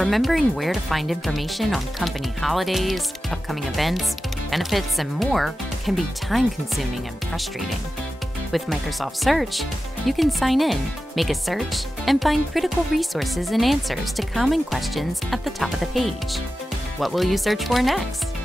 remembering where to find information on company holidays, upcoming events, benefits, and more can be time consuming and frustrating. With Microsoft Search, you can sign in, make a search, and find critical resources and answers to common questions at the top of the page. What will you search for next?